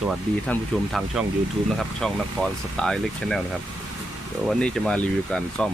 สวัสดีท่านผู้ชมทางช่อง YouTube นะครับ ช่องนครสไตล์เล็กชาแนลนะครับเดี๋ยววันนี้จะมารีวิวการซ่อม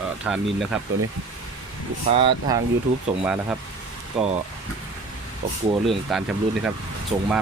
ออทานนินนะครับ ตัวนี้ลูกค้าทาง YouTube ส่งมานะครับ ก็ก็กลัวเรื่องการชำรุดนี่ครับ ส่งมา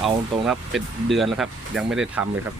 เอาตรงครับเป็นเดือนแล้วครับ ยังไม่ได้ทำเลยครับ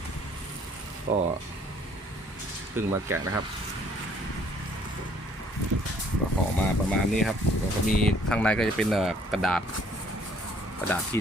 ก็เพิ่งมาแกะนะครับก็ห่อมาประมาณนี้ครับแล้วก็มีข้างในก็จะเป็นกระดาษ กระดาษที่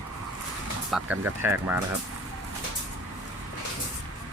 ตัดกันกระแทกมานะครับ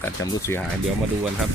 การชำรุดเสียหาย เดี๋ยวมาดูกันครับ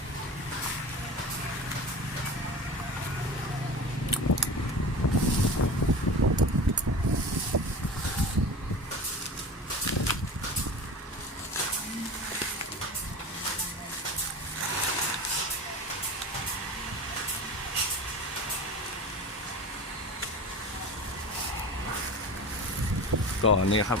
ก็นี่ครับ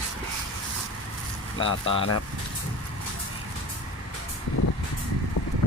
หน้าตานะครับ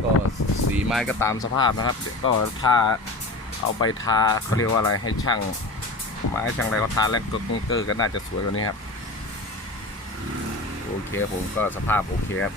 ก็สีไม้ก็ตามสภาพนะครับเดี๋ยวก็ถ้าเอาไปทาเขาเรียกว่าอะไรให้ช่างไม้ช่างอะไรก็ทาแล้วก็กเกอร์ก็น่าจะสวยกว่านี้ครับ โอเคผมก็สภาพโอเคครับ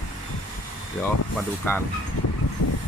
เดี๋ยวมาดูกัน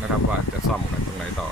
นะครับว่าจะซ่อมกันตรงไหนต่อ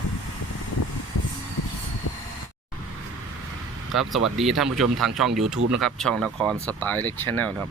ครับสวัสดีท่านผู้ชมทางช่อง YouTube นะครับ ช่องนครสไตล์เล็กชแนลครับ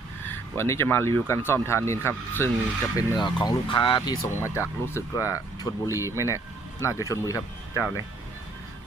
วันนี้จะมารีวิวการซ่อมทานนินครับ ซึ่งจะเป็นเนื้อของลูกค้าที่ส่งมาจากรู้สึกว่าชนบุรีไม่แน่ น่าจะชนบุรีครับ เจ้านี้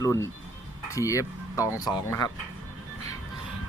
รุ่น TF ตองสองนะครับ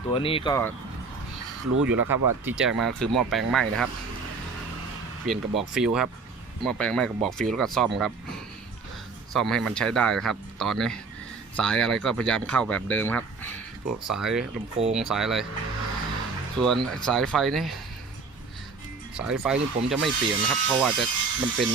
ตัวนี้ก็รู้อยู่แล้วครับว่าที่แจ้งมาคือหม้อแปลงไหม้นะครับ เปลี่ยนกระบอกฟิลครับหม้อแปลงไหม้กระบอกฟิลแล้วก็ซ่อมครับ ซ่อมให้มันใช้ได้นะครับ ตอนนี้ สายอะไรก็พยายามเข้าแบบเดิมครับ พวกสายลำโพงสายอะไร ส่วนสายไฟนี่สายไฟนี่ผมจะไม่เปลี่ยนนะครับ เพราะว่าจะมันเป็น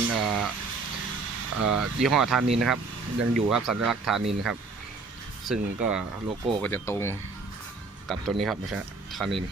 ยี่ห้อทานินนะครับ ยังอยู่ครับสัญลักษณ์ทานินครับ ซึ่งก็โลโก้ก็จะตรงกับตัวนี้ครับนะฮะทานิน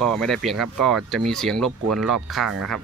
ก็ไม่ได้เปลี่ยนครับ ก็จะมีเสียงรบกวนรอบข้างนะครับ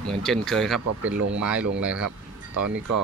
เหมือนเช่นเคยครับพอเป็นโรงไม้โรงอะไรครับ ตอนนี้ก็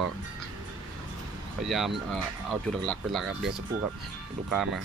พยายามเอาจุดหลักๆเป็นหลักครับเดี๋ยวสักครู่ครับลูกค้ามา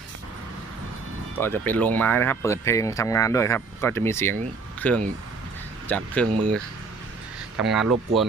ก็จะเป็นโรงไม้นะครับ เปิดเพลงทำงานด้วยครับ ก็จะมีเสียงเครื่องจากเครื่องมือทำงานรบกวน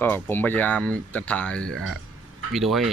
ก็ผมพยายามจะถ่ายวิดีโอให้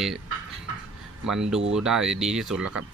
มันดูได้ดีที่สุดแล้วครับ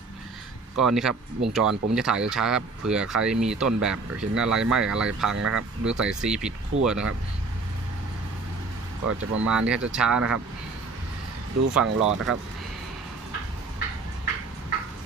ก็นี่ครับวงจรผมจะถ่ายช้าครับเผื่อใครมีต้นแบบเห็นอะไรไหมอะไรพังนะครับ หรือใส่ซีผิดขั้วนะครับ ก็จะประมาณนี้จะช้านะครับ ดูฝั่งหลอดนะครับ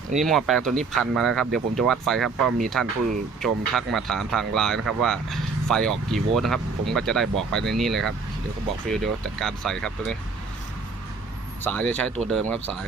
อันนี้หม้อแปลงตัวนี้พันมานะครับ เดี๋ยวผมจะวัดไฟครับ เพราะมีท่านผู้ชมทักมาถามทางไลน์นะครับ ว่าไฟออกกี่โวลต์นะครับ ผมก็จะได้บอกไปในนี้เลยครับ เดี๋ยวก็บอกฟิลเดี๋ยวจัดการใส่ครับตัวนี้ สายจะใช้ตัวเดิมครับสาย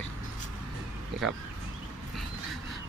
นี่ครับ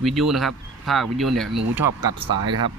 วิทยุนะครับ ภาควิทยุเนี่ยหนูชอบกัดสายนะครับ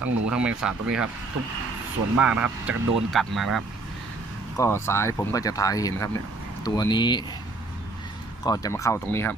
ทั้งหนูทั้งแมงสาบตรงนี้ครับ ทุกส่วนมากนะครับ จะโดนกัดมานะครับ ก็สายผมก็จะถ่ายให้เห็นครับเนี่ย ตัวนี้ก็จะมาเข้าตรงนี้ครับ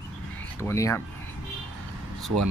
ตัวนี้ครับ ส่วน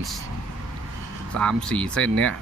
สามสี่เส้นเนี้ย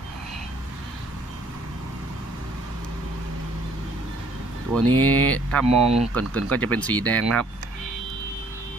ตัวนี้ถ้ามองเกินๆก็จะเป็นสีแดงนะครับ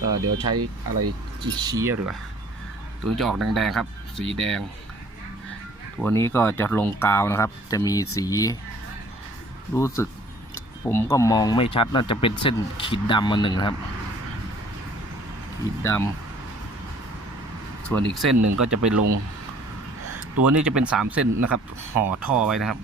เเดี๋ยวใช้อะไรชี้หรือตัวนี้จะออกแดงๆครับ สีแดง ตัวนี้ก็จะลงกาวนะครับ จะมีสีรู้สึก ผมก็มองไม่ชัดน่าจะเป็นเส้นขีดดำมาหนึ่งครับ ขีดดำส่วนอีกเส้นหนึ่งก็จะไปลง ตัวนี้จะเป็นสามเส้นนะครับ ห่อท่อไว้นะครับ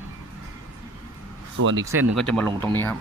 ส่วนอีกเส้นหนึ่งก็จะมาลงตรงนี้ครับ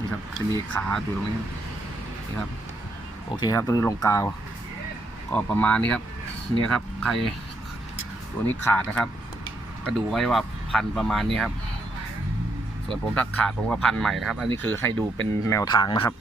นี่ครับจะมีขาอยู่ตรงนี้นี่ครับ โอเคครับตรงนี้ลงกาว ก็ประมาณนี้ครับเนี่ยครับ ใครตัวนี้ขาดนะครับ ก็ดูไว้ว่าพันประมาณนี้ครับ ส่วนผมถ้าขาดผมก็พันใหม่นะครับ อันนี้คือให้ดูเป็นแนวทางนะครับ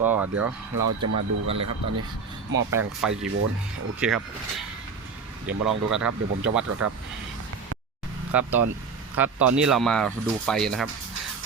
ก็เดี๋ยวเราจะมาดูกันเลยครับ ตอนนี้หม้อแปลงไฟกี่โวลต์โอเคครับ เดี๋ยวมาลองดูกันครับเดี๋ยวผมจะวัดก่อนครับ ครับตอนครับตอนนี้เรามาดูไฟนะครับ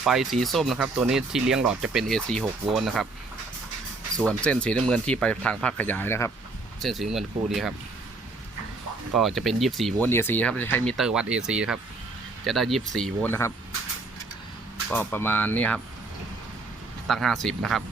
ไฟสีส้มนะครับ ตัวนี้ที่เลี้ยงหลอดจะเป็น AC 6โวลต์นะครับ ส่วนเส้นสีน้ำเงินที่ไปทางภาคขยายนะครับ เส้นสีน้ำเงินคู่นี้ครับ ก็จะเป็น 24โวลต์ AC ครับจะใช้มิเตอร์วัด AC ครับ จะได้24โวลต์นะครับ ก็ประมาณนี้ครับ ตั้ง50นะครับ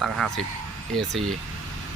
ตั้ง50 AC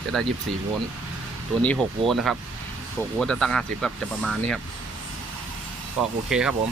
จะได้24โวลต์ตัวนี้6โวลต์นะครับ6โวลต์จะตั้ง50ครับจะประมาณนี้ครับก็โอเคครับผม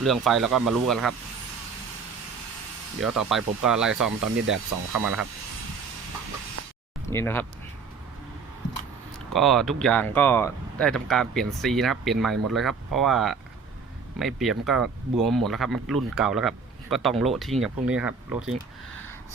เรื่องไฟเราก็มารู้กันแล้วครับ เดี๋ยวต่อไปผมก็ไล่ซ่อมตอนนี้แดดส่องเข้ามาแล้วครับ นี่นะครับ ก็ทุกอย่างก็ได้ทำการเปลี่ยนซีนะครับ เปลี่ยนใหม่หมดเลยครับ เพราะว่า ไม่เปลี่ยนมันก็บวมหมดแล้วครับ มันรุ่นเก่าแล้วครับ ก็ต้องโละทิ้งอย่างพวกนี้ครับ โละทิ้ง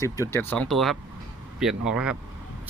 สิบจุดเจ็ดสองตัวครับ เปลี่ยนออกแล้วครับ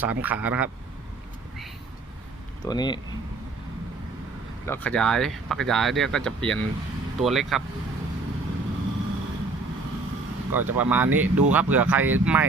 สามขานะครับ ตัวนี้ แล้วขยายพักขยายเนี่ยก็จะเปลี่ยนตัวเล็กครับ ก็จะประมาณนี้ดูครับเผื่อใครไม่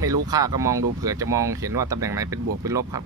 ไม่รู้ค่าก็มองดูเผื่อจะมองเห็นว่าตำแหน่งไหนเป็นบวกเป็นลบครับ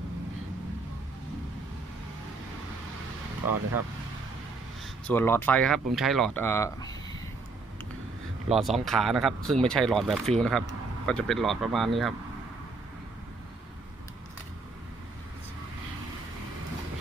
ก็นะครับ ส่วนหลอดไฟครับ ผมใช้หลอดอหลอดสองขานะครับ ซึ่งไม่ใช่หลอดแบบฟิวนะครับ ก็จะเป็นหลอดประมาณนี้ครับ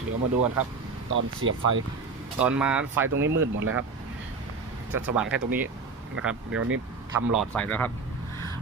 เดี๋ยวมาดูกันครับ ตอนเสียบไฟ ตอนมาไฟตรงนี้มืดหมดเลยครับ จะสว่างแค่ตรงนี้นะครับ เดี๋ยวนี้ทำหลอดใส่แล้วครับ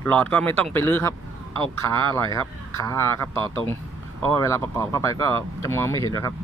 หลอดก็ไม่ต้องไปลื้อครับ เอาขาอะไรครับ ขาอาครับต่อตรง เพราะว่าเวลาประกอบเข้าไปก็จะมองไม่เห็นหรอกครับ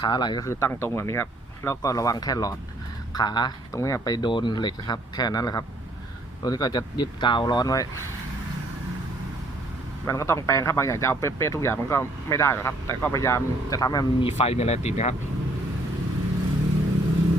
ขาอะไรก็คือตั้งตรงแบบนี้ครับ แล้วก็ระวังแค่หลอดขา ตรงนี้ไปโดนเหล็กนะครับ แค่นั้นแหละครับ ตัวนี้ก็จะยึดกาวร้อนไว้ มันก็ต้องแปลงครับบางอย่างจะเอาเป๊ะๆทุกอย่างมันก็ไม่ได้หรอกครับ แต่ก็พยายามจะทำให้มันมีไฟมีอะไรติดนะครับ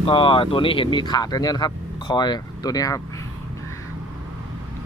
ก็ตัวนี้เห็นมีขาดกันเยอะนะครับ คอยตัวนี้ครับ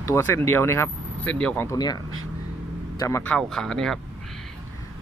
ตัวเส้นเดียวนี่ครับ เส้นเดียวของตัวเนี้ย จะมาเข้าขานี่ครับ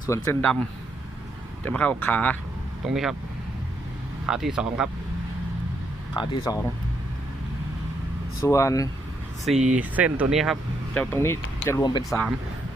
ส่วนเส้นดำจะมาเข้าขาตรงนี้ครับ ขาที่สองครับ ขาที่สองส่วนสี่เส้นตัวนี้ครับจะตรงนี้จะรวมเป็นสาม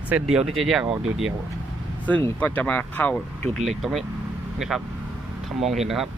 เส้นเดียวที่จะแยกออกเดียวๆซึ่งก็จะมาเข้าจุดเหล็กตรงนี้นี่ครับถ้ามองเห็นนะครับ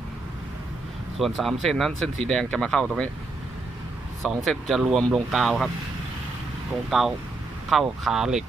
ส่วนสามเส้นนั้นเส้นสีแดงจะมาเข้าตรงนี้สองเส้นจะรวมลงกาวครับลงกาวเข้าขาเหล็ก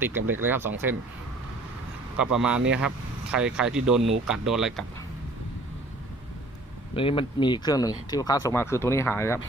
ติดกับเหล็กเลยครับสองเส้น ก็ประมาณนี้ครับ ใครใครที่โดนหนูกัดโดนอะไรกัด ตัวนี้มันมีเครื่องหนึ่งที่ลูกค้าส่งมาคือตัวนี้หายครับ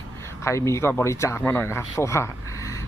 ใครมีก็บริจาคมาหน่อยนะครับ เพราะว่า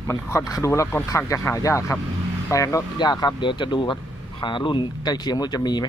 มันค่อนดูแล้วค่อนข้างจะหายากครับ แปลงก็ยากครับ เดี๋ยวจะดูครับหารุ่นใกล้เคียงว่าจะมีไหม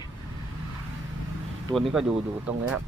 ตัวนี้ก็อยู่อยู่ตรงนี้ครับ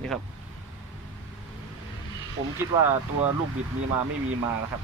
นี่ครับ ผมคิดว่าตัวลูกบิดมีมาไม่มีมานะครับ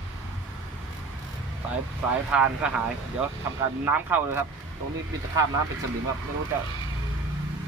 สายสายพานก็หาย เดี๋ยวทำการน้ำเข้าเลยครับ ตรงนี้มิตรภาพน้ำเป็นสนิมครับ ไม่รู้จะ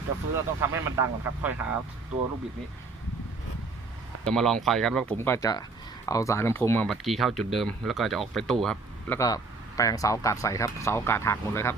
จะฟื้นต้องทำให้มันดังก่อนครับ ค่อยหาตัวลูกบิดนี้เดี๋ยวมาลองไฟกันว่าผมก็จะเอาสายลำโพงมาบัดกีเข้าจุดเดิม แล้วก็จะออกไปตู้ครับ แล้วก็แปลงเสาอากาศใส่ครับ เสาอากาศหักหมดเลยครับ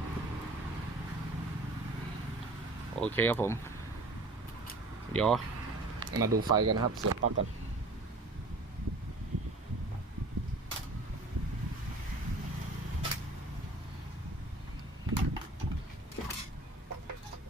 โอเคครับผม เดี๋ยวมาดูไฟกันนะครับ เสียบปลั๊กกัน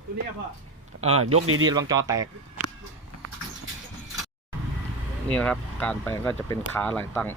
ตัวนี้พ่ ออ่ายกดีๆระวังจอแตก นี่นะครับ การแปลงก็จะเป็นขาไหลตั้ง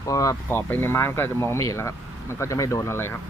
เพราะว่าประกอบไปในไม้มันก็จะมองไม่เห็นแล้วครับ มันก็จะไม่โดนอะไรครับ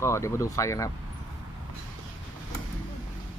ก็เดี๋ยวมาดูไฟกันครับ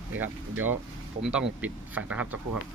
นี่ครับ เดี๋ยวผมต้องปิดแฟลชนะครับสักครู่ครับ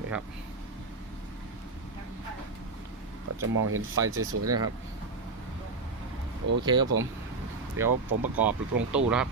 นี่ครับ ก็จะมองเห็นไฟสวยๆนะครับ โอเคครับผม เดี๋ยวผมประกอบลงตู้แล้วครับ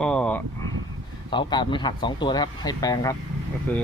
ก็เสาอากาศมันหักสองตัวนะครับ ให้แปลงครับ ก็คือ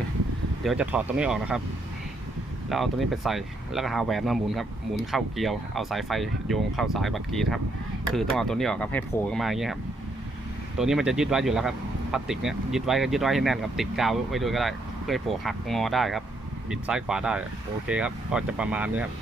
เดี๋ยวจะถอดตรงนี้ออกนะครับ แล้วเอาตัวนี้ไปใส่แล้วก็หาแหวนมาหมุนครับหมุนเข้าเกลียวเอาสายไฟโยงเข้าสายบัตรกรีครับ คือต้องเอาตัวนี้ออกครับให้โผล่ออกมาอย่างเงี้ยครับ ตัวนี้มันจะยึดไว้อยู่แล้วครับพลาสติกเนี่ยยึดไว้ก็ยึดไว้ให้แน่นครับติดกาวไว้ด้วยก็ได้ เพื่อให้โผล่หักงอได้ครับ บิดซ้ายขวาได้โอเคครับ ก็จะประมาณนี้ครับ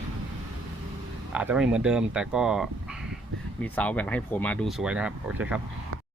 อาจจะไม่เหมือนเดิมแต่ก็ มีเสาแบบให้โผล่มาดูสวยนะครับ โอเคครับ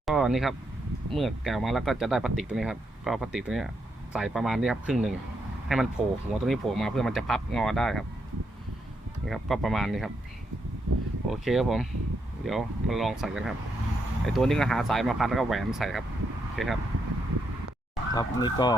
ก็นี่ครับ เมื่อแกะมาแล้วก็จะได้พลาสติกตัวนี้ครับ ก็พลาสติกตัวนี้ใส่ประมาณนี้ครับครึ่งหนึ่งให้มันโผล่หัวตรงนี้โผล่มาเพื่อมันจะพับงอได้ครับนี่ครับ ก็ประมาณนี้ครับ โอเคครับผม เดี๋ยวมาลองใส่กันครับไอตัวนี้ก็หาสายมาพันแล้วก็แหวนใส่ครับโอเคครับ ครับนี่ก็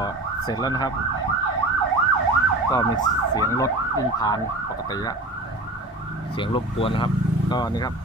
เสร็จแล้วนะครับ ก็มีเสียงรถวิ่งผ่านปกติละเสียงรบกวนนะครับ ก็นี่ครับ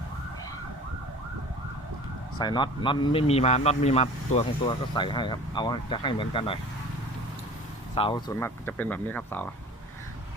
ใส่น็อตน็อตไม่มีมาน็อตมีมาตัวของตัวก็ใส่ให้ครับ เอาจะให้เหมือนกันหน่อยเสาส่วนมากจะเป็นแบบนี้ครับเสา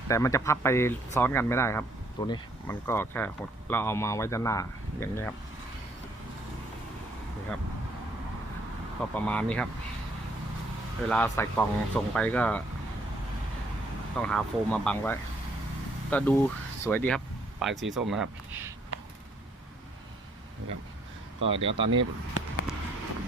แต่มันจะพับไปซ้อนกันไม่ได้ครับ ตัวนี้มันก็แค่หดเราเอามาไว้ด้านหน้าอย่างนี้ครับนี่ครับ ก็ประมาณนี้ครับ เวลาใส่กล่องส่งไปก็ ต้องหาโฟมมาบังไว้ ก็ดูสวยดีครับปลายสีส้มนะครับนี่ครับ ก็เดี๋ยวตอนนี้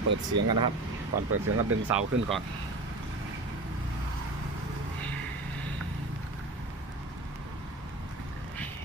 เปิดเสียงกันนะครับ ก่อนเปิดเสียงก็ดึงเสาขึ้นก่อน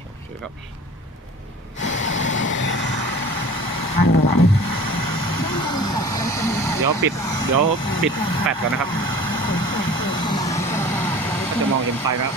โอเคครับเดี๋ยวปิด เดี๋ยวปิดแฟลชก่อนนะครับก็จะมองเห็นไฟนะครับ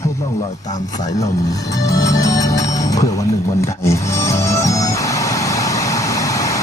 ให้ล่องลอยตามสายลมเพื่อวันหนึ่งวันใด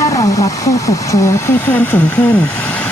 ถ้าเรารับผู้ติดเชื้อที่เพิ่มสูงขึ้น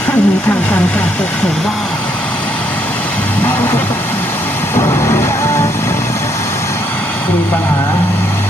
ทางนี้ทางการแพทย์เปิดเผยว่า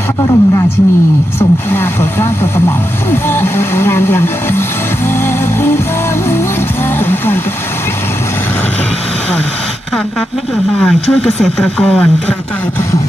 พระบรมราชินีทรงพินาโปรดเกล้าโปรดกระหม่อมงานอย่างถึงการทางรับนโยบายช่วยเกษตรกรกระจายผล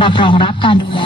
สำหรับรองรับการดูแล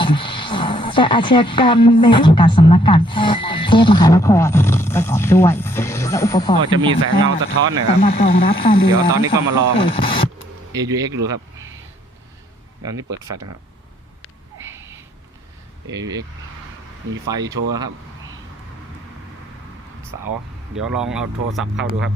แต่อาชญากรรมในการสำนักการแพทย์เทพมหานครประกอบด้วย และอุปกรณ์ก็จะมีแสงเงาสะท้อนหน่อยครับสำหรับรองรับการดูแลเดี๋ยวตอนนี้ก็มาลอง AUX ดูครับเดี๋ยวนี้เปิดแฟลชนะครับ AUX มีไฟโชว์นะครับ เสา เดี๋ยวลองเอาโทรศัพท์เข้าดูครับ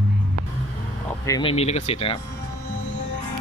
ออกเพลงไม่มีลิขสิทธิ์นะครับ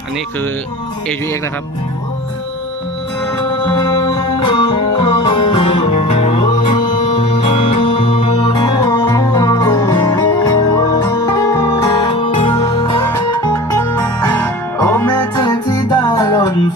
อันนี้คือ AUX นะครับ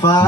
ฟ้า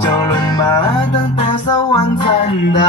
เจ้าหล่นมาตั้งแต่สวรรค์ทันใด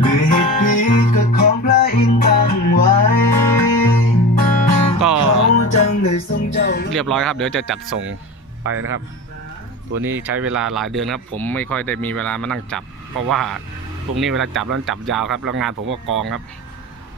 หรือเหตุพีก็ของพระอินทร์ตั้งไว้ก็เขาจังได้ทรงเจ้าเรียบร้อยครับ เดี๋ยวจะจัดส่งไปนะครับ ตัวนี้ใช้เวลาหลายเดือนครับ ผมไม่ค่อยได้มีเวลามานั่งจับ เพราะว่าพวกนี้เวลาจับแล้วจับยาวครับแล้วงานผมก็กองครับ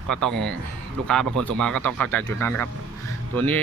ก็ต้องลูกค้าบางคนส่งมาก็ต้องเข้าใจจุดนั้นครับ ตัวนี้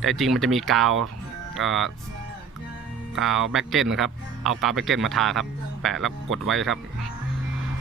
แต่จริงมันจะมีกาวเอ่อ กาวแบ็กเก้นครับ เอากาวแบ็กเก้นมาทาครับ แปะแล้วกดไว้ครับ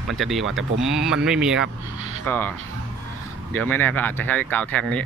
มันจะดีกว่าแต่ผมมันไม่มีครับ ก็ เดี๋ยวไม่แน่ก็อาจจะใช้กาวแท่งนี้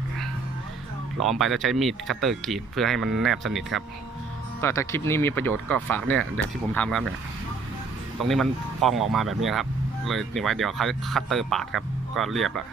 ล้อมไปแล้วใช้มีดคัตเตอร์กรีดเพื่อให้มันแนบสนิทครับ ก็ถ้าคลิปนี้มีประโยชน์ก็ฝากเนี่ยเดี๋ยวที่ผมทำครับเนี่ย ตรงนี้มันพองออกมาแบบนี้ครับ เลยนี่ไว้เดี๋ยวคัตเตอร์ปาดครับ ก็เรียบละ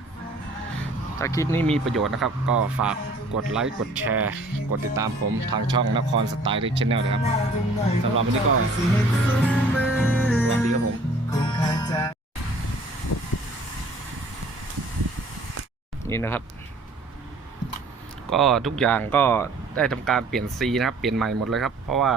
ถ้าคลิปนี้มีประโยชน์นะครับ ก็ฝากกดไลค์กดแชร์ กดติดตามผมทางช่องนครสไตล์ดิชแนลนะครับสำหรับวันนี้ก็สวัสดีครับผมนี่นะครับ ก็ทุกอย่างก็ได้ทำการเปลี่ยนซีนะครับ เปลี่ยนใหม่หมดเลยครับ เพราะว่า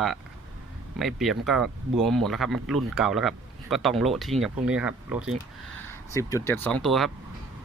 ไม่เปลี่ยนมันก็บวมหมดแล้วครับ มันรุ่นเก่าแล้วครับ ก็ต้องโละทิ้งอย่างพวกนี้ครับ โละทิ้งสิบจุดเจ็ดสองตัวครับ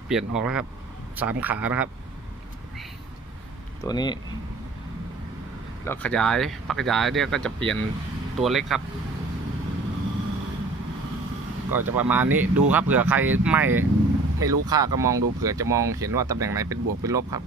เปลี่ยนออกแล้วครับ สามขานะครับ ตัวนี้ แล้วขยายพักขยายเนี่ยก็จะเปลี่ยนตัวเล็กครับ ก็จะประมาณนี้ดูครับเผื่อใครไม่ไม่รู้ค่าก็มองดูเผื่อจะมองเห็นว่าตำแหน่งไหนเป็นบวกเป็นลบครับ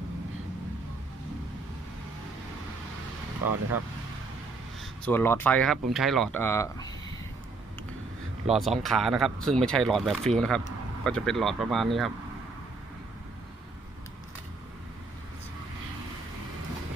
ก็นะครับ ส่วนหลอดไฟครับ ผมใช้หลอดเอ่อหลอดสองขานะครับ ซึ่งไม่ใช่หลอดแบบฟิวนะครับ ก็จะเป็นหลอดประมาณนี้ครับ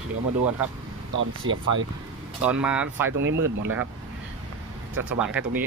เดี๋ยวมาดูกันครับ ตอนเสียบไฟ ตอนมาไฟตรงนี้มืดหมดเลยครับ จะสว่างแค่ตรงนี้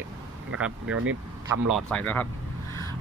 นะครับ เดี๋ยวนี้ทำหลอดใส่แล้วครับ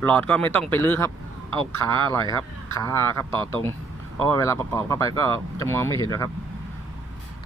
หลอดก็ไม่ต้องไปลื้อครับ เอาขาอะไรครับ ขาอาครับต่อตรง เพราะว่าเวลาประกอบเข้าไปก็จะมองไม่เห็นนะครับ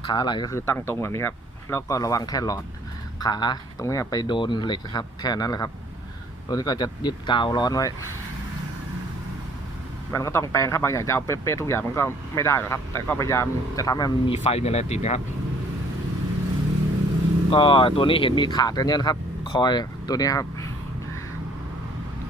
ขาอะไรก็คือตั้งตรงแบบนี้ครับ แล้วก็ระวังแค่หลอด ขาตรงนี้ไปโดนเหล็กนะครับ แค่นั้นแหละครับ ตัวนี้ก็จะยึดกาวร้อนไว้ มันก็ต้องแปลงครับบางอย่างจะเอาเป๊ะๆทุกอย่างมันก็ไม่ได้หรอกครับ แต่ก็พยายามจะทำให้มันมีไฟมีอะไรติดนะครับ ก็ตัวนี้เห็นมีขาดกันเยอะนะครับ คอยตัวนี้ครับ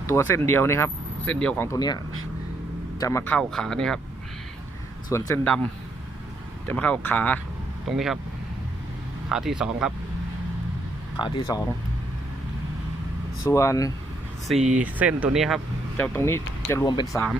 ตัวเส้นเดียวนี่ครับ เส้นเดียวของตัวเนี้ย จะมาเข้าขานี่ครับ ส่วนเส้นดำจะมาเข้าขาตรงนี้ครับ ขาที่สองครับ ขาที่สองส่วนสี่เส้นตัวนี้ครับจะตรงนี้จะรวมเป็นสาม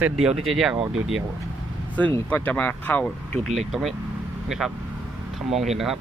เส้นเดียวที่จะแยกออกเดียวๆซึ่งก็จะมาเข้าจุดเหล็กตรงนี้นะครับถ้ามองเห็นนะครับ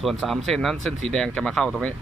ส่วนสามเส้นนั้นเส้นสีแดงจะมาเข้าตรงนี้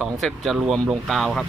สองเส้นจะรวมลงกาวครับ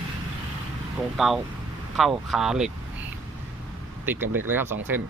ลงกาวเข้าขาเหล็ก ติดกับเหล็กเลยครับสองเส้น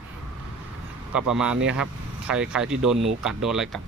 ก็ประมาณนี้ครับ ใครใครที่โดนหนูกัดโดนอะไรกัด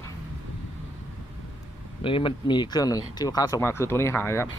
นี่มันมีเครื่องหนึ่งที่ลูกค้าส่งมาคือตัวนี้หายครับ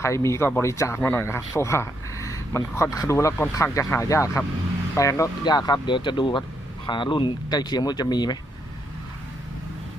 ใครมีก็บริจาคมาหน่อยนะครับเพราะว่า มันค่อนดูแล้วค่อนข้างจะหายากครับ แปลงก็ยากครับ เดี๋ยวจะดูครับหารุ่นใกล้เคียงว่าจะมีไหม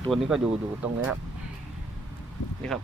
ตัวนี้ก็อยู่อยู่ตรงนี้ครับ นี่ครับ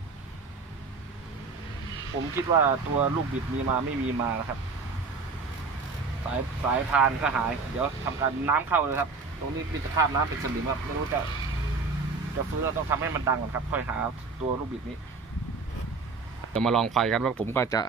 ผมคิดว่าตัวลูกบิดมีมาไม่มีมานะครับ สายสายพานก็หาย เดี๋ยวทำการน้ำเข้าเลยครับ ตรงนี้มีสภาพน้ำเป็นสนิมครับไม่รู้จะ จะฟื้นต้องทำให้มันดังก่อนครับ ค่อยหาตัวลูกบิดนี้จะมาลองไฟกันว่าผมก็จะ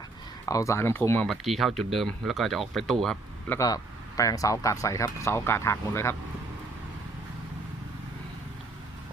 เอาสายลำโพงมาบัดกีเข้าจุดเดิม แล้วก็จะออกไปตู้ครับ แล้วก็แปลงเสากาดใส่ครับ เสากาดหักหมดเลยครับ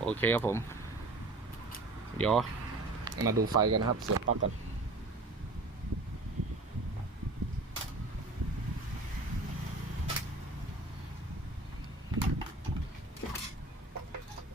โอเคครับผม เดี๋ยวมาดูไฟกันนะครับ เสียบปลั๊กกัน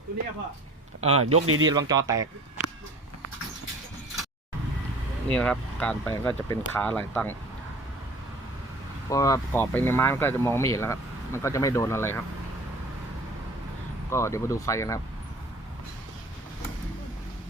ตัวนี้พ่อเออยกดีๆระวังจอแตก นี่นะครับ การแปลงก็จะเป็นขาไหลตั้งเพราะว่าประกอบไปในไม้มันก็จะมองไม่เห็นแล้วครับ มันก็จะไม่โดนอะไรครับ ก็เดี๋ยวมาดูไฟกันะครับ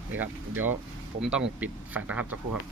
นี่ครับ เดี๋ยวผมต้องปิดแฟลชนะครับสักครู่ครับ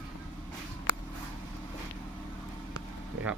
นี่ครับ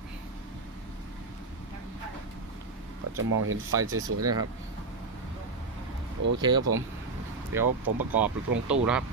ก็จะมองเห็นไฟสวยๆนะครับ โอเคครับผม เดี๋ยวผมประกอบลงตู้นะครับ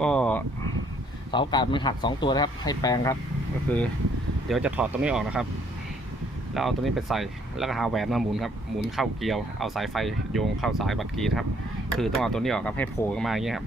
ก็ เสากาดมันหักสองตัวนะครับ ให้แปลงครับ ก็คือ เดี๋ยวจะถอดตรงนี้ออกนะครับ แล้วเอาตัวนี้ไปใส่แล้วก็หาแหวนมาหมุนครับหมุนเข้าเกลียวเอาสายไฟโยงเข้าสายบัตรกีครับ คือต้องเอาตัวนี้ออกครับให้โผล่ออกมาอย่างเงี้ยครับ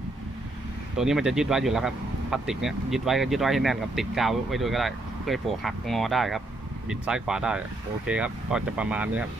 ตัวนี้มันจะยึดไว้อยู่แล้วครับพลาสติกเนี้ยยึดไว้ก็ยึดไว้ให้แน่นครับติดกาวไว้ด้วยก็ได้เพื่อให้โผล่หักงอได้ครับ บิดซ้ายขวาได้โอเคครับ ก็จะประมาณนี้ครับ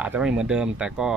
อาจจะไม่เหมือนเดิมแต่ก็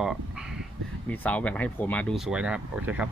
มีเสาแบบให้โผล่มาดูสวยนะครับ โอเคครับ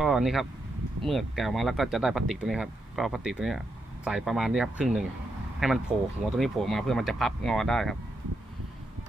ก็นี่ครับ เมื่อแกะออกมาแล้วก็จะได้พลาสติกตัวนี้ครับ ก็พลาสติกตัวนี้ใส่ประมาณนี้ครับครึ่งหนึ่งให้มันโผล่หัวตรงนี้โผล่มาเพื่อมันจะพับงอได้ครับ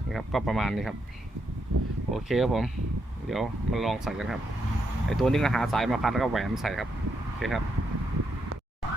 นี่ครับก็ประมาณนี้ครับ โอเคครับผม เดี๋ยวมาลองใส่กันครับไอตัวนี้ก็หาสายมาพันแล้วก็แหวนใส่ครับโอเคครับ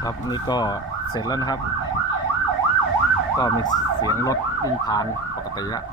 ครับนี่ก็เสร็จแล้วนะครับ ก็มีเสียงรถวิ่งผ่านปกติแล้ว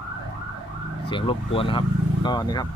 เสียงรบกวนนะครับ ก็นี่ครับ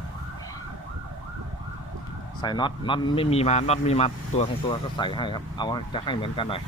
ใส่น็อตน็อตไม่มีมาน็อตมีมาตัวของตัวก็ใส่ให้ครับ เอาจะให้เหมือนกันหน่อย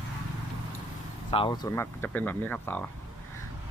เสาส่วนมากจะเป็นแบบนี้ครับเสา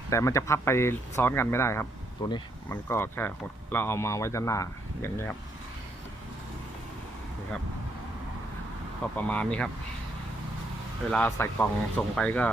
แต่มันจะพับไปซ้อนกันไม่ได้ครับ ตัวนี้มันก็แค่หดเราเอามาไว้ด้านหน้าอย่างนี้ครับนี่ครับ ก็ประมาณนี้ครับ เวลาใส่กล่องส่งไปก็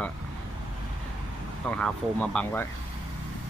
ต้องหาโฟมมาบังไว้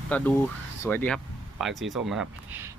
ก็ดูสวยดีครับปลายสีส้มนะครับนะครับ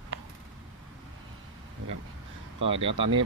ก็เดี๋ยวตอนนี้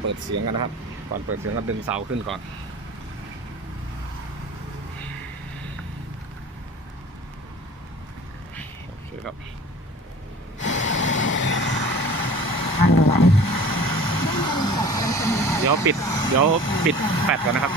เปิดเสียงกันนะครับ ก่อนเปิดเสียงก็ดึงเสาขึ้นก่อนโอเคครับเดี๋ยวปิดเดี๋ยวปิดแฟลชก่อนนะครับ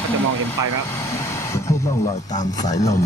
ก็จะมองเห็นไฟนะครับให้ล่องลอยตามสายลม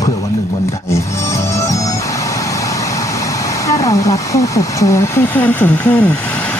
เพื่อวันหนึ่งวันใด ถ้าเรารับผู้ติดเชื้อที่เพิ่มสูงขึ้น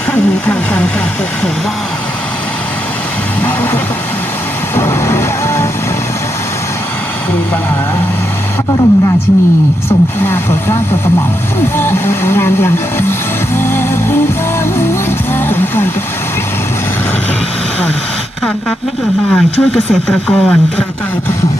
ทางนี้ทางการแพทย์เปิดเผยว่าพระบรมราชินีทรงพินาโปรดเกล้าโปรดกระหม่อมงานอย่างถึงการทางรับนโยบายช่วยเกษตรกรกระจายผล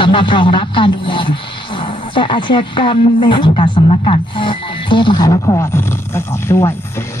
สำหรับรองรับการดูแลแต่อาชญากรรมในเรื่องการสำนักการแพทย์กรุงเทพมหานครประกอบด้วย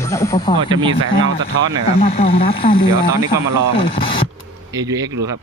และอุปกรณ์ก็จะมีแสงเงาสะท้อนหน่อยครับสำหรับรองรับการดูแลเดี๋ยวตอนนี้ก็มาลอง AUX ดูครับ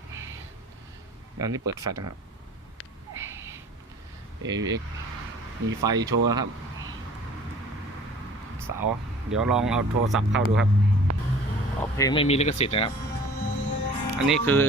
ตอนนี้เปิดแฟลชนะครับ AUX มีไฟโชว์นะครับ เสา เดี๋ยวลองเอาโทรศัพท์เข้าดูครับออกเพลงไม่มีลิขสิทธิ์นะครับ อันนี้คือ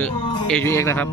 AUX นะครับ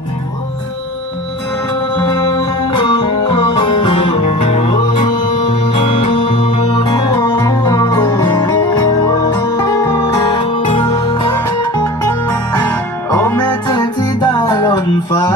ฟ้า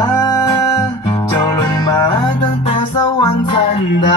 เจ้าหล่นมาตั้งแต่สวรรค์ทันใด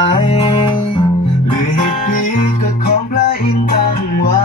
หรือเหตุพีกับของพระอินทร์ตั้งไว้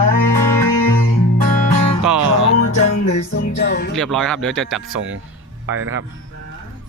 ก็เขาจังได้ทรงเจ้าเรียบร้อยครับ เดี๋ยวจะจัดส่งไปนะครับ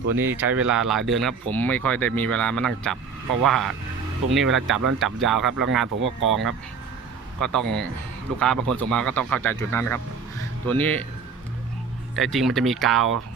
ตัวนี้ใช้เวลาหลายเดือนครับ ผมไม่ค่อยได้มีเวลามานั่งจับ เพราะว่าพวกนี้เวลาจับแล้วจับยาวครับแล้วงานผมก็กองครับ ก็ต้องลูกค้าบางคนส่งมาก็ต้องเข้าใจจุดนั้นครับ ตัวนี้แต่จริงมันจะมีกาวเอ่อ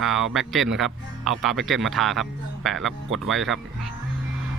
กาวแบ็กเก้นครับ เอากาวแบ็กเก้นมาทาครับ แปะแล้วกดไว้ครับ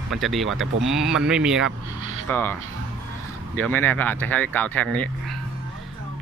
มันจะดีกว่า แต่ผมมันไม่มีครับ ก็ เดี๋ยวไม่แน่ก็อาจจะใช้กาวแท่งนี้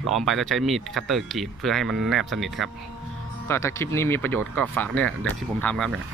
ล้อมไปแล้วใช้มีดคัตเตอร์กรีดเพื่อให้มันแนบสนิทครับ ก็ถ้าคลิปนี้มีประโยชน์ก็ฝากเนี่ยเดี๋ยวที่ผมทำครับเนี่ย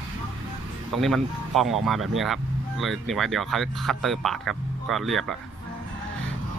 ตรงนี้มันพองออกมาแบบนี้ครับ เลยนี่ไว้เดี๋ยวคัตเตอร์ปาดครับ ก็เรียบละ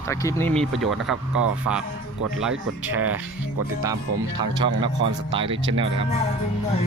ถ้าคลิปนี้มีประโยชน์นะครับ ก็ฝาก กดไลค์กดแชร์ กดติดตามผมทางช่องนครสไตล์ดิชแนลนะครับ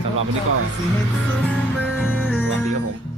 สำหรับวันนี้ก็สวัสดีครับผม